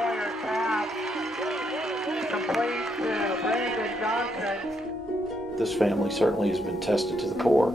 Sawyer pass complete to Brandon Johnson. This family certainly has been tested to the core,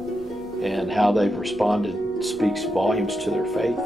and how they've responded speaks volumes to their faith.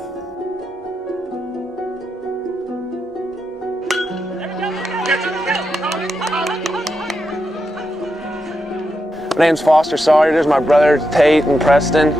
My name's Foster Sawyer. There's my brother Tate and Preston.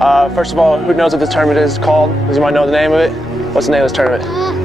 Uh, first of all, who knows what this tournament is called? Does anybody know the name of it? What's the name of this tournament?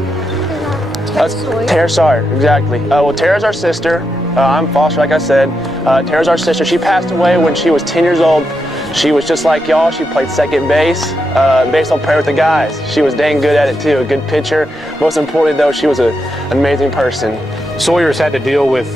That's Tara Sawyer, exactly. Uh, well, Tara's our sister. Uh, I'm Foster, like I said. Uh, Tara's our sister. She passed away when she was 10 years old. She was just like y'all. She played second base, uh, baseball player with the guys. She was dang good at it too, a good pitcher. Most importantly, though, she was a, an amazing person. Sawyer's had to deal with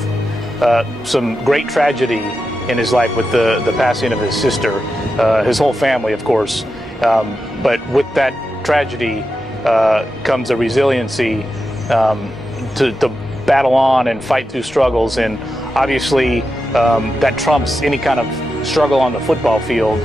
uh, some great tragedy in his life with the, the passing of his sister, uh, his whole family, of course. Um, but with that tragedy uh, comes a resiliency um, to, to, battle on and fight through struggles. And obviously, um, that trumps any kind of struggle on the football field.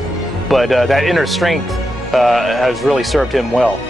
But uh, that inner strength uh, has really served him well.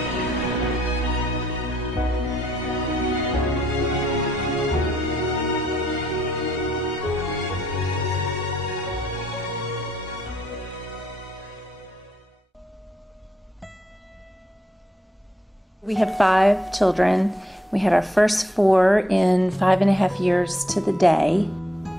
We have five children. We had our first four in five and a half years to the day.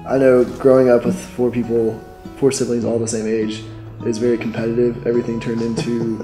I know growing up with four people, four siblings all the same age, is very competitive. Everything turned into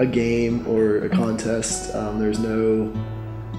a game or a contest. Um, there's no,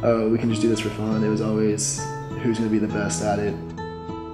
oh, we can just do this for fun. It was always who's going to be the best at it.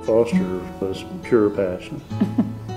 Foster was pure passion.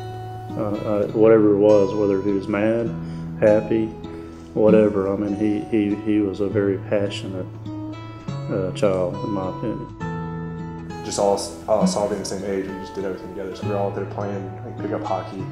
uh, I, whatever it was, whether he was mad, happy, whatever. I mean, he, he, he was a very passionate uh, child, in my opinion. Just all, all being the same age, we just did everything together. So we were all out there playing, like pick up hockey.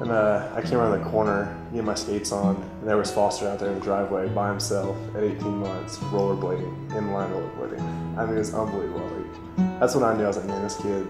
And uh, I came around the corner, and my skates on, and there was Foster out there in the driveway by himself at 18 months, rollerblading, inline rollerblading. I mean, it was unbelievable. Like, that's when I knew I was like, man, this kid,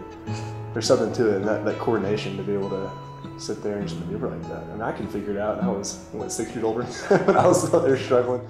there's something to it, and that, that coordination to be able to sit there and just maneuver like that. And I can figure it out. I was, what, six years older when I was out there struggling.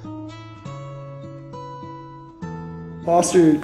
Foster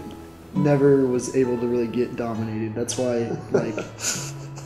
never was able to really get dominated. That's why, like,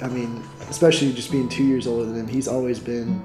I mean, especially just being two years older than him, he's always been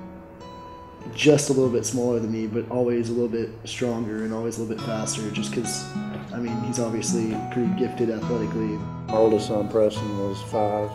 just a little bit smaller than me, but always a little bit stronger and always a little bit faster. Just because, I mean, he's obviously pretty gifted athletically. My oldest son, Preston, was five,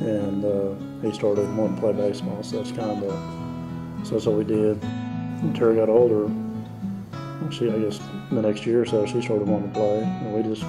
and uh, he started wanting to play baseball, so that's kind of so that's what we did. He got older, she, I guess, the next year or so, she started wanting to play, and we just,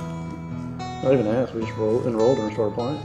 not even asked, we just enrolled her and started playing.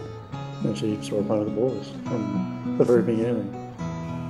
And she started playing with the boys from the very beginning.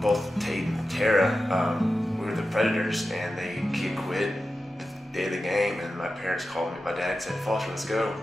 Both Tate and Tara, um, we were the Predators, and they kid quit the day of the game, and my parents called me. My dad said, Foster, let's go.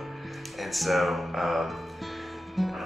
And so um,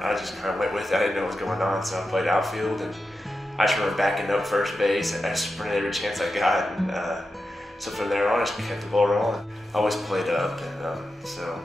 I just kind of went with it. I didn't know what was going on, so I played outfield, and I just remember backing up first base. I sprinted every chance I got, and uh, so from there on, I just kept the ball rolling. I always played up, and um, so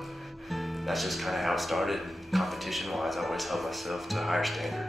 that's just kind of how it started. Competition-wise, I always held myself to a higher standard.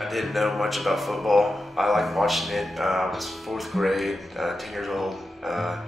I didn't know much about football. I liked watching it. Uh, I was fourth grade, uh, 10 years old. Uh,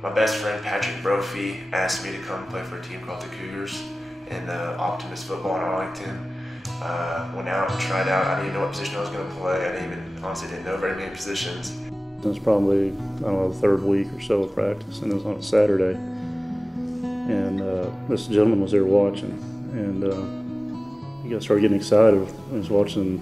my best friend Patrick Brophy asked me to come play for a team called the Cougars in Optimist Football in Arlington. Uh, went out and tried out. I didn't even know what position I was going to play. I didn't even honestly didn't know very many positions. It was probably, I don't know, the third week or so of practice, and it was on a Saturday. And uh, this gentleman was there watching, and uh, he got started getting excited. He was watching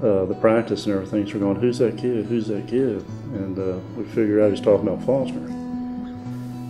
uh, the practice and everything. So we're going, who's that kid? Who's that kid? And uh, we figured out he's talking about Foster.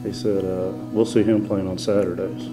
He said, uh, we'll see him playing on Saturdays.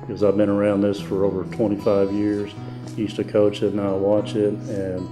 Because I've been around this for over 25 years. Used to coach it, now I watch it, and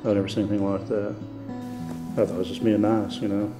I've never seen anything like that. I thought it was just being nice, you know.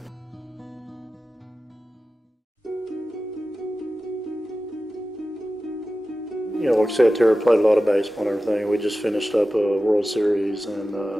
You know, like I said, Tara played a lot of baseball and everything. We just finished up a World Series, and uh,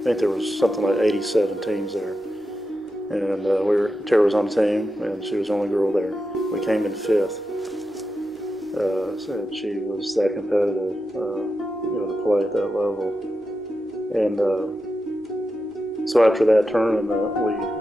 I think there was something like 87 teams there. And uh, we were, Tara was on the team, and she was the only girl there. We came in fifth. Uh, she was that competitive, uh, you know, to play at that level. And uh, so after that tournament,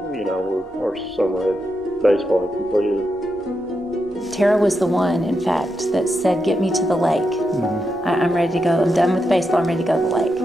we, you know, our summer had baseball completed. Tara was the one, in fact, that said, Get me to the lake. I- I'm ready to go. I'm done with baseball. I'm ready to go to the lake.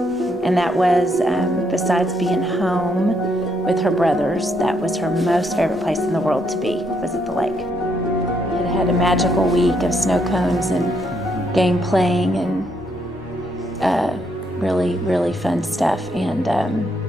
And that was, um, besides being home with her brothers, that was her most favorite place in the world to be, was at the lake. We had had a magical week of snow cones and game playing and uh, really, really fun stuff. And um,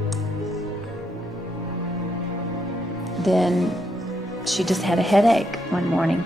then she just had a headache one morning.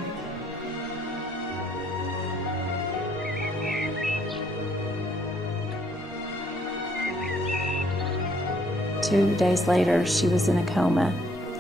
Two days later, she was in a coma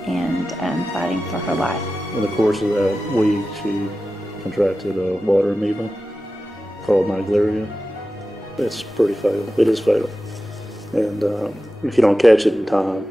and um, fighting for her life. In the course of that week, she contracted a water amoeba called Naegleria. It's pretty fatal. It is fatal. And um, if you don't catch it in time,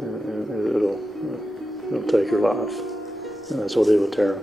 uh, it'll, it'll take your life. And that's what it did with Tara.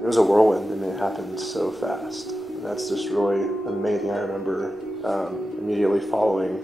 It was a whirlwind. I mean, it happened so fast. And that's just really the main thing I remember um, immediately following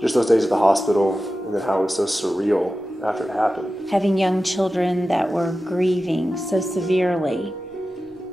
just those days at the hospital and then how it was so surreal after it happened. Having young children that were grieving so severely,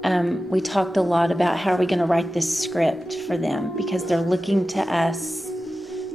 um, we talked a lot about how are we going to write this script for them because they're looking to us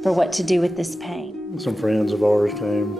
for what to do with this pain. Some friends of ours came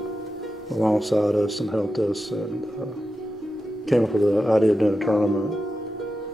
alongside us and helped us and uh, came up with the idea of doing a tournament.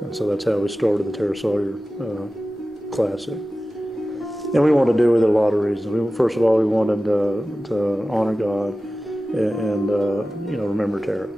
And so that's how we started the Tara Sawyer uh, Classic. And we wanted to do it with a lot of reasons. We, first of all, we wanted uh, to honor God and, and uh, you know remember Tara.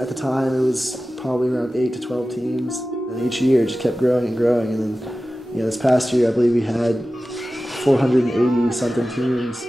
At the time, it was probably around eight to twelve teams, and each year it just kept growing and growing. And then, you know, this past year, I believe we had 480 something teams.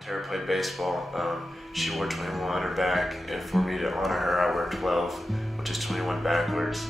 Tara played baseball, um, she wore 21 on her back, and for me to honor her, I wear 12, which is 21 backwards,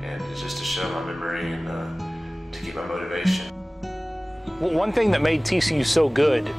and it's just to show my memory and uh, to keep my motivation. Well, One thing that made TCU so good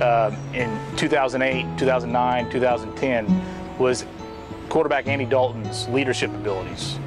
uh, in 2008, 2009, 2010 was quarterback Andy Dalton's leadership abilities.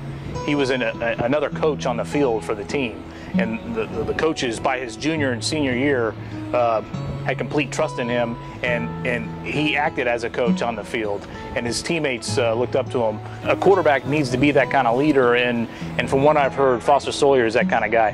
He was a, another coach on the field for the team, and the, the, the coaches, by his junior and senior year, uh, had complete trust in him, and, and he acted as a coach on the field, and his teammates uh, looked up to him. A quarterback needs to be that kind of leader, and, and from what I've heard, Foster Sawyer is that kind of guy.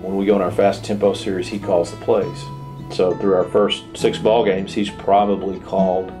When we go in our fast tempo series, he calls the plays. So through our first six ball games, he's probably called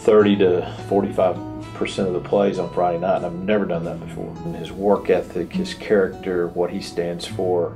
30 to 45 percent of the plays on Friday night, and I've never done that before. And his work ethic, his character, what he stands for,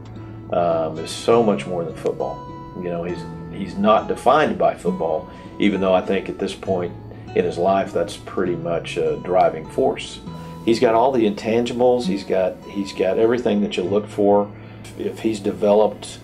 um, is so much more than football. You know, he's he's not defined by football, even though I think at this point in his life that's pretty much a driving force. He's got all the intangibles. He's got he's got everything that you look for. If he's developed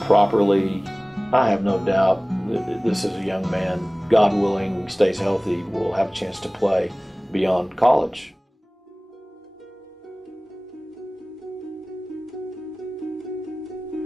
properly, I have no doubt this is a young man. God willing, stays healthy, will have a chance to play beyond college.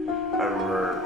I remember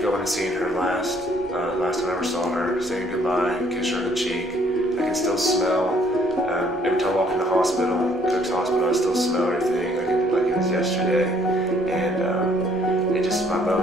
going and seeing her last, uh, last time I ever saw her, saying goodbye, kiss her on the cheek. I can still smell, um, every time I walk in the hospital, Cook's Hospital, I still smell everything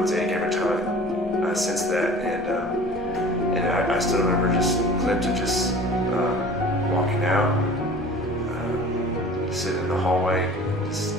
ache every time I sense that. And, um, and I, I still remember just clips of just uh, walking out, um, sitting in the hallway, just,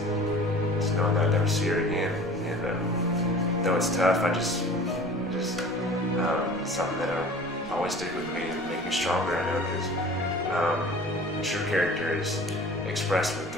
just knowing that I'd never see her again. And um, though it's tough, I just, just um, something that will always stick with me and make me stronger. I know because um, true character is expressed with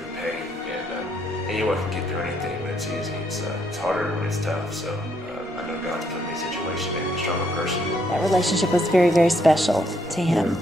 anyone can get through anything when it's easy. It's uh, it's harder when it's tough. So uh, I know God's put me in a situation to make me a stronger person. That relationship was very, very special to him.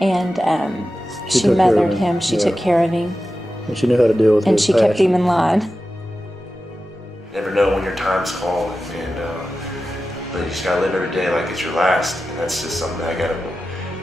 And um, She she, took care of mothered him, him, she yeah. took care of him, And she knew how to deal with him. and his she kept him in line. never know when your time's called, and uh, but you just gotta live every day like it's your last, and that's just something that I gotta.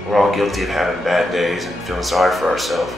We're all guilty of having bad days and feeling sorry for ourselves,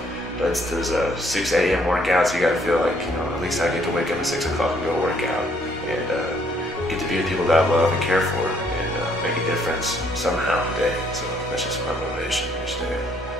it's those uh, 6 a.m. workouts. You gotta feel like you know at least I get to wake up at 6 o'clock and go work out, and uh, get to be with people that I love and care for, and uh, make a difference somehow today. So. that's just my motivation each day.